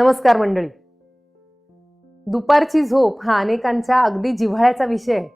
नमस्कार मंडळी. दुपारची झोप हा अनेकांच्या अगदी जिव्हाळ्याचा विषय आहे.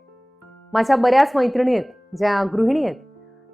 माझ्या बऱ्याच मैत्रिणी आहेत ज्या गृहिणी आहेत.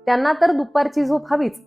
त्यांना तर दुपारची झोप हवीच.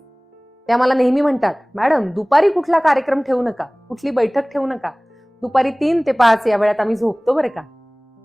त्या मला नेहमी म्हणतात मॅडम दुपारी कुठला कार्यक्रम ठेवू नका? कुठली बैठक ठेवू नका? दुपारी तीन ते पाच या वेळात आम्ही झोपतो बरं का?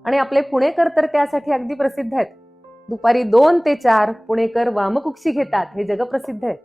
आणि आपले पुणेकर तर त्यासाठी अगदी प्रसिद्ध आहेत. दुपारी दोन ते चार पुणेकर वामकुक्षी घेतात हे जगप्रसिद्ध आहे.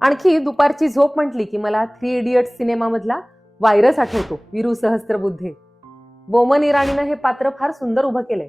आणखी दुपारची झोप म्हटली की मला थ्री इडियट्स सिनेमामधला व्हायरस आठवतो विरू सहस्त्रबुद्धे. बोमन इराणीनं हे पात्र फार सुंदर उभं केलंय.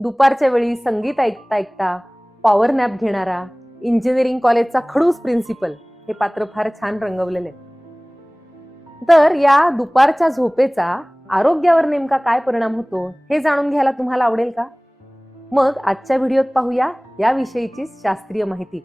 दुपारच्या वेळी संगीत ऐकता ऐकता पॉवर नॅप घेणारा इंजिनिअरिंग कॉलेजचा खडूस प्रिन्सिपल हे पात्र फार छान रंगवलेलं. आहे तर या दुपारच्या झोपेचा आरोग्यावर नेमका काय परिणाम होतो हे जाणून घ्यायला तुम्हाला आवडेल का? मग आजच्या व्हिडिओत पाहूया याविषयीची शास्त्रीय माहिती.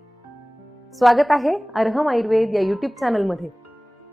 स्वागत आहे अर्हम आयुर्वेद या युट्यूब चॅनलमध्ये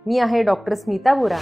मी आहे डॉक्टर स्मिता बोरा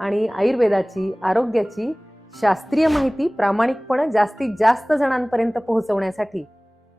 आणि आयुर्वेदाची आरोग्याची शास्त्रीय माहिती प्रामाणिकपणे जास्तीत जास्त जणांपर्यंत पोहोचवण्यासाठी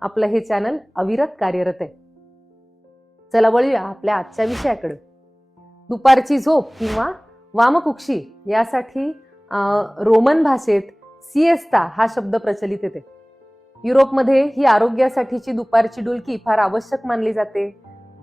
आपलं हे चॅनल अविरत कार्यरत आहे. चला वळूया आपल्या आजच्या विषयाकडे. दुपारची झोप किंवा वामकुक्षी यासाठी रोमन भाषेत सिएस्ता हा शब्द प्रचलित येते. युरोपमध्ये ही आरोग्यासाठीची दुपारची डुलकी फार आवश्यक मानली जाते.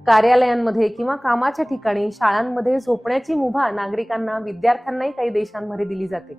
कार्यालयांमध्ये किंवा कामाच्या ठिकाणी शाळांमध्ये झोपण्याची मुभा नागरिकांना विद्यार्थ्यांनाही काही देशांमध्ये दिली जाते.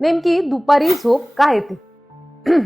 नेमकी दुपारी झोप का येते?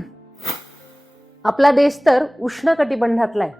आपला देश तर उष्ण कटिबंधातला आहे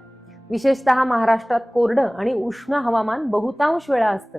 विशेषतः महाराष्ट्रात कोरडं आणि उष्ण हवामान बहुतांश वेळा असतं.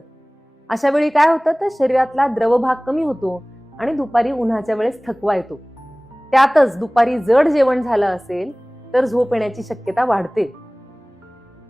अशा वेळी काय होतं? तर शरीरातला द्रवभाग कमी होतो आणि दुपारी उन्हाच्या वेळेस थकवा येतो. त्यातच दुपारी जड जेवण झालं असेल तर झोप येण्याची शक्यता वाढते.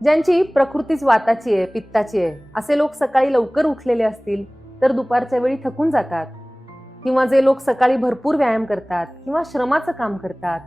ज्यांची प्रकृतीच वाताची आहे पित्ताची आहे. असे लोक सकाळी लवकर उठलेले असतील तर दुपारच्या वेळी थकून जातात. किंवा जे लोक सकाळी भरपूर व्यायाम करतात किंवा श्रमाचं काम करतात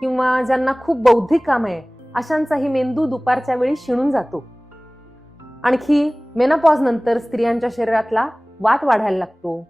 किंवा ज्यांना खूप बौद्धिक काम आहे अशांचाही मेंदू दुपारच्या वेळी शिणून जातो. आणखी मेनापॉज नंतर स्त्रियांच्या शरीरातला वात वाढायला लागतो.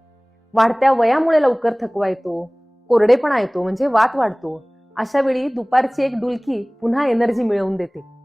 वाढत्या वयामुळे लवकर थकवा येतो कोरडेपणा येतो म्हणजे वात वाढतो. अशा वेळी दुपारची एक डुलकी पुन्हा एनर्जी मिळवून देते.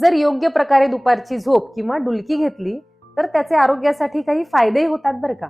जर योग्य प्रकारे दुपारची झोप किंवा डुलकी घेतली तर त्याचे आरोग्यासाठी काही फायदेही होतात बरं का?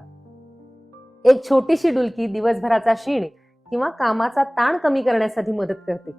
एक छोटीशी डुलकी दिवसभराचा शीण किंवा कामाचा ताण कमी करण्यासाठी मदत करते.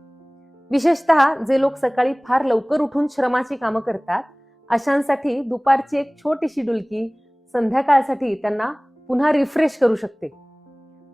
विशेषतः जे लोक सकाळी फार लवकर उठून श्रमाची कामं करतात अशांसाठी दुपारची एक छोटीशी डुलकी संध्याकाळसाठी त्यांना पुन्हा रिफ्रेश करू शकते.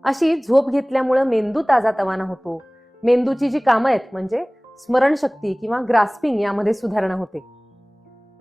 अशी झोप घेतल्यामुळं मेंदू ताजा तवाना होतो. मेंदूची जी कामं आहेत म्हणजे स्मरणशक्ती किंवा ग्रास्पिंग यामध्ये सुधारणा होते.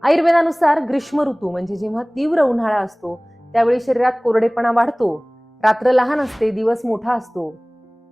आयुर्वेदानुसार ग्रीष्म ऋतू म्हणजे जेव्हा तीव्र उन्हाळा असतो त्यावेळी शरीरात कोरडेपणा वाढतो रात्र लहान असते दिवस मोठा असतो.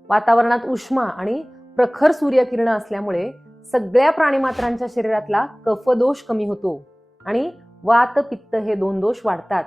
वातावरणात उष्मा आणि प्रखर सूर्यकिरण असल्यामुळे सगळ्या प्राणीमात्रांच्या शरीरातला कफदोष कमी होतो आणि वात पित्त हे दोन दोष वाढतात.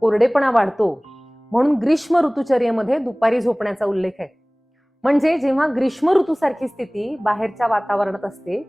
कोरडेपणा वाढतो. म्हणून ग्रीष्म ऋतुचर्येमध्ये दुपारी झोपण्याचा उल्लेख आहे. म्हणजे जेव्हा ग्रीष्म ऋतूसारखी स्थिती बाहेरच्या वातावरणात असते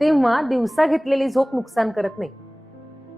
तेव्हा दिवसा घेतलेली झोप नुकसान करत नाही.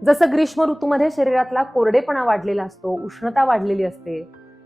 जसं ग्रीष्म ऋतूमध्ये शरीरातला कोरडेपणा वाढलेला असतो उष्णता वाढलेली असते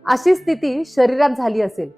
अशी स्थिती शरीरात झाली असेल.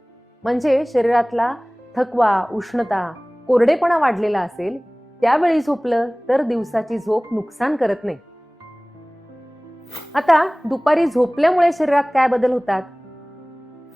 म्हणजे शरीरातला थकवा उष्णता कोरडेपणा वाढलेला असेल त्यावेळी झोपलं तर दिवसाची झोप नुकसान करत नाही. आता दुपारी झोपल्यामुळे शरीरात काय बदल होतात?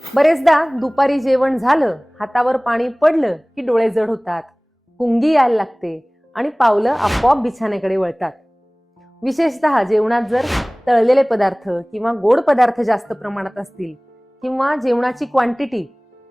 बरेचदा दुपारी जेवण झालं हातावर पाणी पडलं की डोळे जड होतात. कुंगी यायला लागते आणि पावलं आपोआप बिछाण्याकडे वळतात. विशेषतः जेवणात जर तळलेले पदार्थ किंवा गोड पदार्थ जास्त प्रमाणात असतील किंवा जेवणाची क्वांटिटी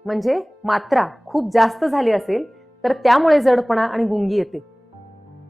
म्हणजे मात्रा खूप जास्त झाली असेल तर त्यामुळे जडपणा आणि गुंगी येते.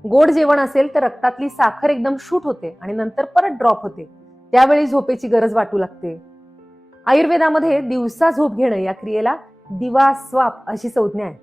गोड जेवण असेल तर रक्तातली साखर एकदम शूट होते आणि नंतर परत ड्रॉप होते. त्यावेळी झोपेची गरज वाटू लागते. आयुर्वेदामध्ये दिवसा झोप घेणं या क्रियेला दिवा स्वाप अशी संज्ञा आहे.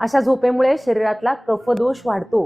अशा झोपेमुळे शरीरातला कफदोष वाढतो.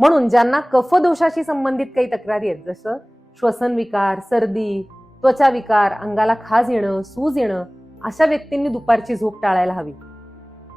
म्हणून ज्यांना कफदोषाशी संबंधित काही तक्रारी आहेत जसं श्वसन विकार सर्दी त्वचा विकार अंगाला खाज येणं सूज येणं अशा व्यक्तींनी दुपारची झोप टाळायला हवी.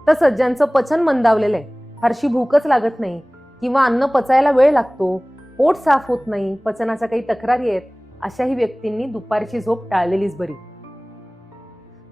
तसंच ज्यांचं पचन मंदावलेलं आहे फारशी भूकच लागत नाही किंवा अन्न पचायला वेळ लागतो पोट साफ होत नाही पचनाच्या काही तक्रारी आहेत अशाही व्यक्तींनी दुपारची झोप टाळलेलीच बरी.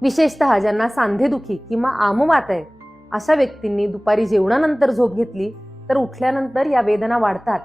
विशेषतः ज्यांना सांधेदुखी किंवा आमवात आहे अशा व्यक्तींनी दुपारी जेवणानंतर झोप घेतली तर उठल्यानंतर या वेदना वाढतात.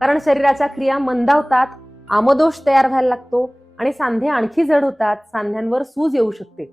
कारण शरीराच्या क्रिया मंदावतात आमदोष तयार व्हायला लागतो आणि सांधे आणखी जड होतात सांध्यांवर सूज येऊ शकते.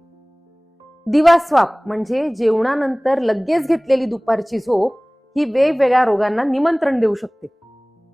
दिवास्वाप म्हणजे जेवणानंतर लगेच घेतलेली दुपारची झोप ही वेगवेगळ्या रोगांना निमंत्रण देऊ शकते.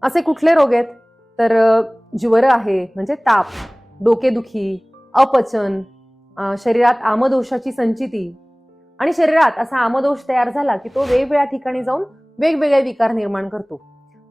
असे कुठले रोग आहेत? तर ज्वर आहे म्हणजे ताप डोकेदुखी अपचन शरीरात आमदोषाची संचिती. आणि शरीरात असा आमदोष तयार झाला की तो वेगवेगळ्या ठिकाणी जाऊन वेगवेगळे विकार निर्माण करतो.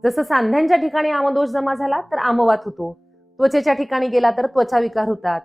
जसं सांध्यांच्या ठिकाणी आमदोष जमा झाला तर आमवात होतो. त्वचेच्या ठिकाणी गेला तर त्वचा विकार होतात.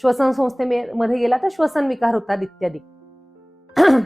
श्वसन संस्थेमध्ये गेला तर श्वसन विकार होतात इत्यादी.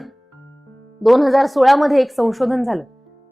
दोन हजार सोळामध्ये एक संशोधन झालं.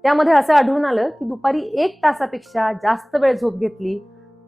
त्यामध्ये असं आढळून आलं की दुपारी एक तासापेक्षा जास्त वेळ झोप घेतली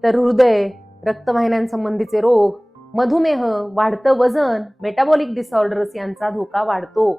तर हृदय रक्तवाहिन्यांसंबंधीचे रोग मधुमेह वाढतं वजन मेटाबॉलिक डिसऑर्डर्स यांचा धोका वाढतो.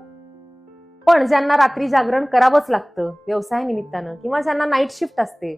पण ज्यांना रात्री जागरण करावंच लागतं व्यवसाय निमित्तानं किंवा ज्यांना नाईट शिफ्ट असते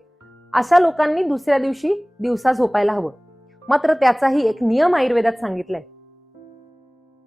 अशा लोकांनी दुसऱ्या दिवशी दिवसा झोपायला हवं. मात्र त्याचाही एक नियम आयुर्वेदात सांगितलाय.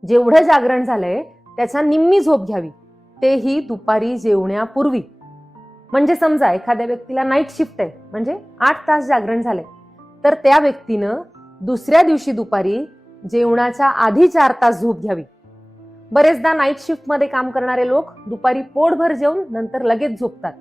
जेवढं जागरण झालंय त्याच्या निम्मी झोप घ्यावी. तेही दुपारी जेवण्यापूर्वी. म्हणजे समजा एखाद्या व्यक्तीला नाईट शिफ्ट आहे म्हणजे आठ तास जागरण झालंय तर त्या व्यक्तीनं दुसऱ्या दिवशी दुपारी जेवणाच्या आधी चार तास झोप घ्यावी. बरेचदा नाईट शिफ्टमध्ये काम करणारे लोक दुपारी पोटभर जेवून नंतर लगेच झोपतात.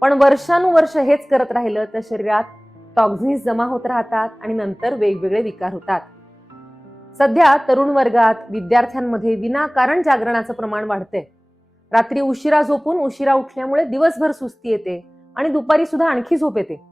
पण वर्षानुवर्ष हेच करत राहिलं तर शरीरात टॉक्झिन्स जमा होत राहतात आणि नंतर वेगवेगळे विकार होतात. सध्या तरुण वर्गात विद्यार्थ्यांमध्ये विनाकारण जागरणाचं प्रमाण वाढतंय. रात्री उशिरा झोपून उशिरा उठल्यामुळे दिवसभर सुस्ती येते आणि दुपारी सुद्धा आणखी झोप येते.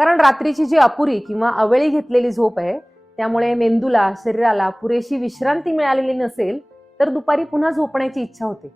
कारण रात्रीची जी अपुरी किंवा अवेळी घेतलेली झोप आहे त्यामुळे मेंदूला शरीराला पुरेशी विश्रांती मिळालेली नसेल तर दुपारी पुन्हा झोपण्याची इच्छा होते.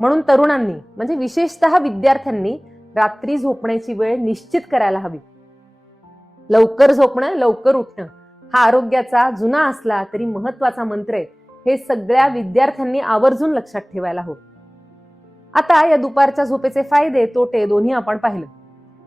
म्हणून तरुणांनी म्हणजे विशेषतः विद्यार्थ्यांनी रात्री झोपण्याची वेळ निश्चित करायला हवी. लवकर झोपणं लवकर उठणं हा आरोग्याचा जुना असला तरी महत्त्वाचा मंत्र आहे हे सगळ्या विद्यार्थ्यांनी आवर्जून लक्षात ठेवायला हवं. आता या दुपारच्या झोपेचे फायदे तोटे दोन्ही आपण पाहिलं.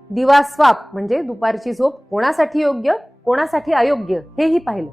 दिवास्वाप म्हणजे दुपारची झोप कोणासाठी योग्य कोणासाठी अयोग्य हेही पाहिलं.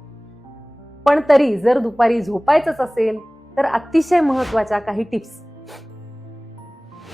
पण तरी जर दुपारी झोपायचंच असेल तर अतिशय महत्त्वाच्या काही टिप्स.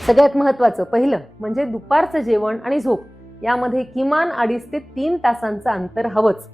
सगळ्यात महत्वाचं पहिलं म्हणजे दुपारचं जेवण आणि झोप यामध्ये किमान अडीच ते तीन तासांचं अंतर हवंच.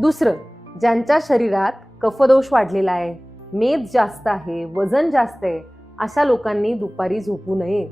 दुसरं ज्यांच्या शरीरात कफदोष वाढलेला आहे मेद जास्त आहे वजन जास्त आहे अशा लोकांनी दुपारी झोपू नये.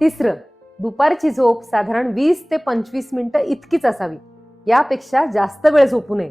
तिसरं दुपारची झोप साधारण वीस ते पंचवीस मिनिटं इतकीच असावी. यापेक्षा जास्त वेळ झोपू नये.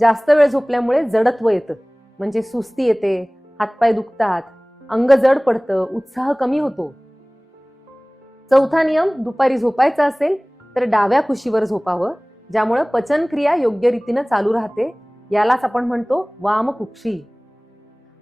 जास्त वेळ झोपल्यामुळे जडत्व येतं. म्हणजे सुस्ती येते हातपाय दुखतात अंग जड पडतं उत्साह कमी होतो. चौथा नियम दुपारी झोपायचा असेल तर डाव्या कुशीवर झोपावं ज्यामुळे पचनक्रिया योग्य रीतीनं चालू राहते यालाच आपण म्हणतो वामकुक्षी.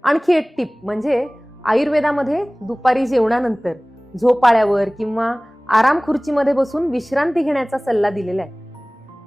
आणखी एक टिप म्हणजे आयुर्वेदामध्ये दुपारी जेवणानंतर झोपाळ्यावर किंवा आराम खुर्चीमध्ये बसून विश्रांती घेण्याचा सल्ला दिलेला आहे.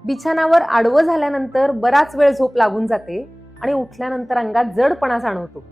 बिछाणावर आडवं झाल्यानंतर बराच वेळ झोप लागून जाते आणि उठल्यानंतर अंगात जडपणा जाणवतो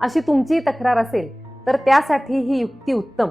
अशी तुमची तक्रार असेल तर त्यासाठी ही युक्ती उत्तम.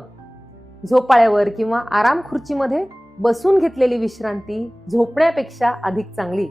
झोपाळ्यावर किंवा आराम खुर्चीमध्ये बसून घेतलेली विश्रांती झोपण्यापेक्षा अधिक चांगली.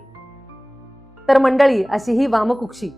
तर मंडळी अशी ही वामकुक्षी.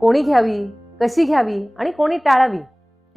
कोणी घ्यावी कशी घ्यावी आणि कोणी टाळावी?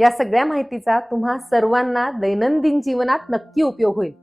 या सगळ्या माहितीचा तुम्हा सर्वांना दैनंदिन जीवनात नक्की उपयोग होईल.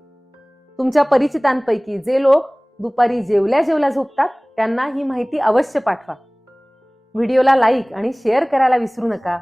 तुमच्या परिचितांपैकी जे लोक दुपारी जेवल्या जेवल्या झोपतात त्यांना ही माहिती अवश्य पाठवा. व्हिडिओला लाईक आणि शेअर करायला विसरू नका.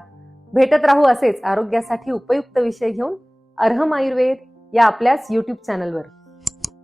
भेटत राहू असेच आरोग्यासाठी उपयुक्त विषय घेऊन अर्हम आयुर्वेद या आपल्याच युट्यूब चॅनलवर.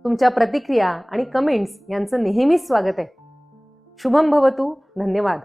तुमच्या प्रतिक्रिया आणि कमेंट्स यांचं नेहमीच स्वागत आहे. शुभम भवतू. धन्यवाद.